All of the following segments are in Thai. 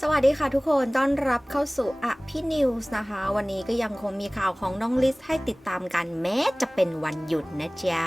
สวัสดีค่ะทุกคนต้อนรับเข้าสู่อะพี่นิวส์นะคะ วันนี้ก็ยังคงมีข่าวของน้องลิสให้ติดตามกันแม้จะเป็นวันหยุดนะจ๊ะ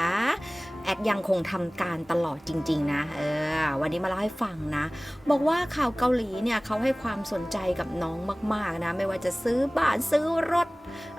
แอดยังคงทำการตลอดจริง ๆ นะ เออ วันนี้มาเล่าให้ฟังนะ บอกว่าข่าวเกาหลีเนี่ยเขาให้ความสนใจกับน้องมาก ๆ นะ ไม่ว่าจะซื้อบ้านซื้อรถ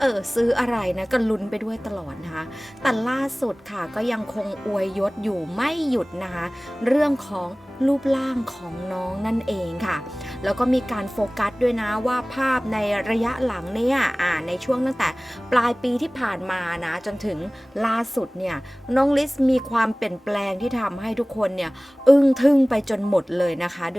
เออซื้ออะไรนะก็ลุ้นไปด้วยตลอดนะคะ แต่ล่าสุดค่ะก็ยังคงอวยยศอยู่ไม่หยุดนะคะ เรื่องของรูปร่างของน้องนั่นเองค่ะ แล้วก็มีการโฟกัสด้วยนะว่าภาพในระยะหลังเนี่ยอ่าในช่วงตั้งแต่ปลายปีที่ผ่านมานะ จนถึงล่าสุดเนี่ยน้องลิสมีความเปลี่ยนแปลงที่ทำให้ทุกคนเนี่ยอึ้งทึ่งไปจนหมดเลยนะคะ โด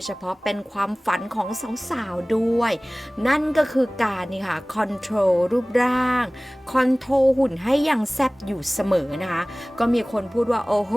ยเฉพาะเป็นความฝันของสาวๆด้วย นั่นก็คือการนี่ค่ะคอนโทรลรูปร่างคอนโทรหุ่นให้อย่างแซบอยู่เสมอนะคะ ก็มีคนพูดว่า โอ้โห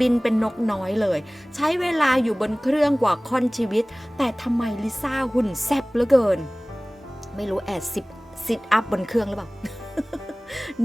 บินเป็นนกน้อยเลย ใช้เวลาอยู่บนเครื่องกว่าค่อนชีวิต แต่ทำไมลิซ่าหุ่นแซบเหลือเกิน ไม่รู้แอดสิบซิทอัพบนเครื่องหรือเปล่า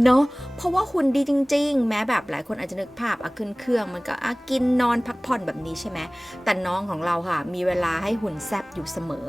เนาะเพราะว่าหุ่นดีจริง ๆ แม้แบบหลายคนอาจจะนึกภาพอะขึ้นเครื่องมันก็อะกินนอนพักผ่อนแบบนี้ใช่ไหมแต่น้องของเราค่ะ มีเวลาให้หุ่นแซบอยู่เสมอ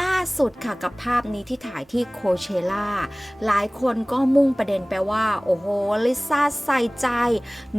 ล่าสุดค่ะกับภาพนี้ที่ถ่ายที่โคเชล่าหลายคนก็มุ่งประเด็นไปว่า โอ้โหลิซ่าใส่ใจ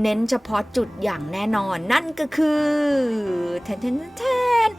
เน้นเฉพาะจุดอย่างแน่นอน นั่นก็คือแทนแทนแทน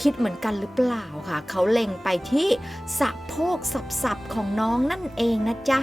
คิดเหมือนกันหรือเปล่าค่ะ เขาเล็งไปที่สะโพกสับๆของน้องนั่นเองนะจ๊ะ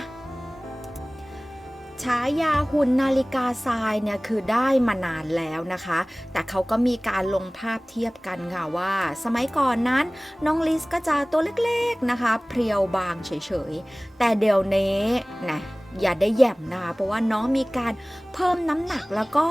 ฉายาหุ่นนาฬิกาทรายเนี่ยคือได้มานานแล้วนะคะ แต่เขาก็มีการลงภาพเทียบกันค่ะว่า สมัยก่อนนั้นน้องลิสก็จะตัวเล็กๆนะคะ เพรียวบางเฉยๆ แต่เดี๋ยวนี้นะอย่าได้แหย่มนะคะ เพราะว่าน้องมีการเพิ่มน้ำหนักแล้วก็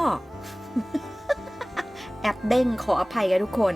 แอบเด้งขออภัยกันทุกคน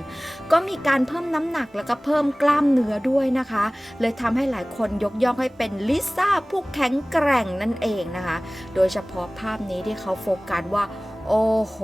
ก็มีการเพิ่มน้ำหนักแล้วก็เพิ่มกล้ามเนื้อด้วยนะคะ เลยทำให้หลายคนยกย่องให้เป็นลิซ่าผู้แข็งแกร่งนั่นเองนะคะ โดยเฉพาะภาพนี้ที่เขาโฟกัสว่า โอ้โห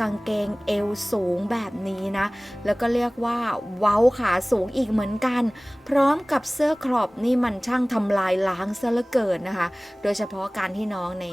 กางเกงเอวสูงแบบนี้นะ แล้วก็เรียกว่าเว้าขาสูงอีกเหมือนกัน พร้อมกับเสื้อครอบนี่มันช่างทำลายล้างซะเหลือเกินนะคะ โดยเฉพาะการที่น้องใน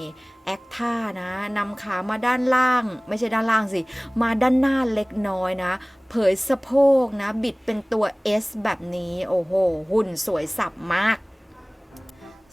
แอคท่านะนำขามาด้านล่าง ไม่ใช่ด้านล่างสิ มาด้านหน้าเล็กน้อยนะ เผยสะโพกนะ บิดเป็นตัว S แบบนี้ โอ้โห หุ่นสวยสับมาก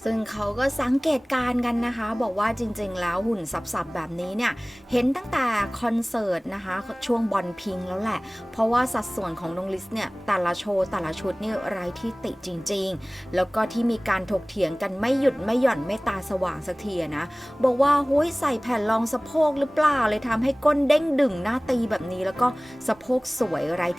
ซึ่งเขาก็สังเกตการกันนะคะ บอกว่าจริงๆ แล้วหุ่นสับๆ แบบนี้เนี่ย เห็นตั้งแต่คอนเสิร์ตนะคะ ช่วงบอลพิงแล้วแหละ เพราะว่าสัดส่วนของน้องลิสเนี่ย แต่ละโชว์ แต่ละชุดนี่ไร้ที่ติจริง ๆ แล้วก็ที่มีการถกเถียงกันไม่หยุดไม่หย่อนไม่ตาสว่างสักทีนะ บอกว่าหุ้ยใส่แผ่นรองสะโพกหรือเปล่าเลยทำให้ก้นเด้งดึงหน้าตีแบบนี้ แล้วก็สะโพกสวยไร้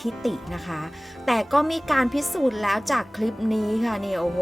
ที่ตินะคะ แต่ก็มีการพิสูจน์แล้วจากคลิปนี้ค่ะเนี่ยโอ้โห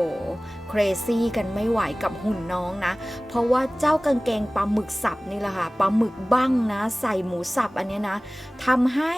เครซี่กันไม่ไหวกับหุ่นน้องนะ เพราะว่าเจ้ากางเกงปลาหมึกสับนี่แหละค่ะปลาหมึกบ้างนะ ใส่หมูสับอันนี้นะทำให้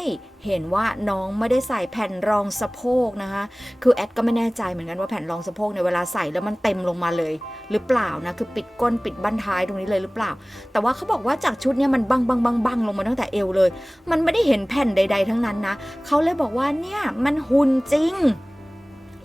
เห็นว่าน้องไม่ได้ใส่แผ่นรองสะโพกนะคะ คือแอดก็ไม่แน่ใจเหมือนกันว่าแผ่นรองสะโพกเนี่ยเวลาใส่แล้วมันเต็มลงมาเลย หรือเปล่านะ คือปิดก้นปิดบั้นท้ายตรงนี้เลยหรือเปล่า แต่ว่าเขาบอกว่าจากชุดเนี่ยมันบังบังบังบังลงมาตั้งแต่เอวเลย มันไม่ได้เห็นแผ่นใด ๆ ทั้งนั้นนะเขาเลยบอกว่าเนี่ยมันหุ่นจริง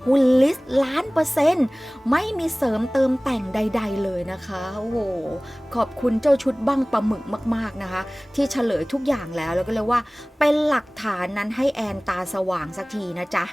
หุ่นลิสล้านเปอร์เซ็นต์ไม่มีเสริมเติมแต่งใด ๆ เลยนะคะ โอ้โห ขอบคุณเจ้าชุดบ้างปลาหมึกมาก ๆ นะคะ ที่เฉลยทุกอย่างแล้วแล้วก็เลยว่า เป็นหลักฐานนั้นให้แอนตาสว่างสักทีนะจ๊ะ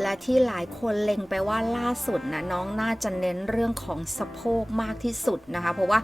และที่หลายคนเล็งไปว่าล่าสุดนะน้องน่าจะเน้นเรื่องของสะโพกมากที่สุดนะคะ เพราะว่า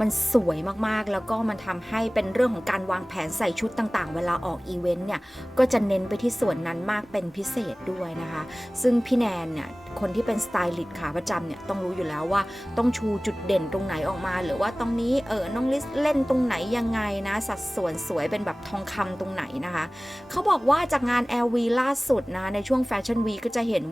มันสวยมากๆแล้วก็มันทำให้เป็นเรื่องของการวางแผนใส่ชุดต่างๆ เวลาออกอีเวนต์เนี่ยก็จะเน้นไปที่ส่วนนั้นมากเป็นพิเศษด้วยนะคะ ซึ่งพี่แนนเนี่ยคนที่เป็นสไตลิสต์ขาประจำเนี่ยต้องรู้อยู่แล้วว่าต้องชูจุดเด่นตรงไหนออกมา หรือว่าตรงนี้เออน้องลิสเล่นตรงไหนยังไงนะสัดส่วนสวยเป็นแบบทองคำตรงไหนนะคะเขาบอกว่าจากงาน LV ล่าสุดนะในช่วงแฟชั่นวีก็จะเห็น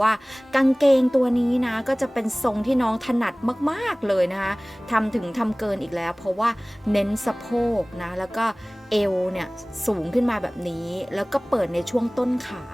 ว่ากางเกงตัวนี้นะ ก็จะเป็นทรงที่น้องถนัดมากๆเลยนะคะทำถึงทำเกินอีกแล้ว เพราะว่าเน้นสะโพกนะแล้วก็เอวเนี่ยสูงขึ้นมาแบบนี้ แล้วก็เปิดในช่วงต้นขา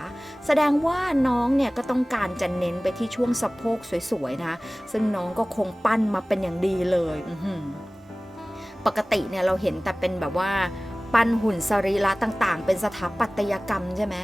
แสดงว่าน้องเนี่ยก็ต้องการจะเน้นไปที่ช่วงสะโพกสวยๆนะซึ่งน้องก็คงปั้นมาเป็นอย่างดีเลยปกติเนี่ยเราเห็นแต่เป็นแบบว่า ปั้นหุ่นสรีระต่างๆ เป็นสถาปัตยกรรมใช่ไหม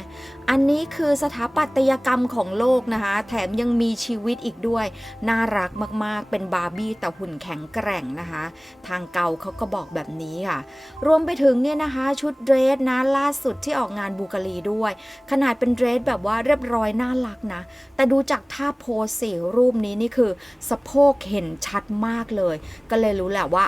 อันนี้คือสถาปัตยกรรมของโลกนะคะ แถมยังมีชีวิตอีกด้วย น่ารักมากๆ เป็นบาร์บี้แต่หุ่นแข็งแกร่งนะคะ ทางเกาเขาก็บอกแบบนี้ค่ะ รวมไปถึงเนี่ยนะคะ ชุดเดรสนะล่าสุดที่ออกงานบูการีด้วย ขนาดเป็นเดรสแบบว่าเรียบร้อยน่ารักนะ แต่ดูจากท่าโพสสีรูปนี้นี่คือ สะโพกเห็นชัดมากเลย ก็เลยรู้แหละว่า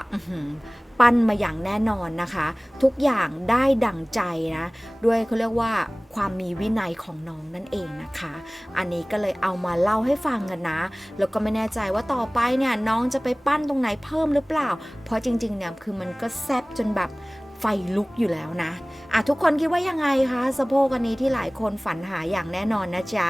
ปั้นมาอย่างแน่นอนนะคะ ทุกอย่างได้ดั่งใจนะ ด้วยเขาเรียกว่าความมีวินัยของน้องนั่นเองนะคะ อันนี้ก็เลยเอามาเล่าให้ฟังกันนะ แล้วก็ไม่แน่ใจว่าต่อไปเนี่ยน้องจะไปปั้นตรงไหนเพิ่มหรือเปล่า เพราะจริงๆเนี่ยคือมันก็แซบจนแบบไฟลุกอยู่แล้วนะอะทุกคนคิดว่ายังไงคะสะโพกอันนี้ที่หลายคนฝันหาอย่างแน่นอนนะจ๊ะ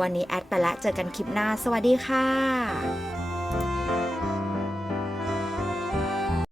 วันนี้แอดไปล้วเจอกันคลิปหน้า สวัสดีค่ะ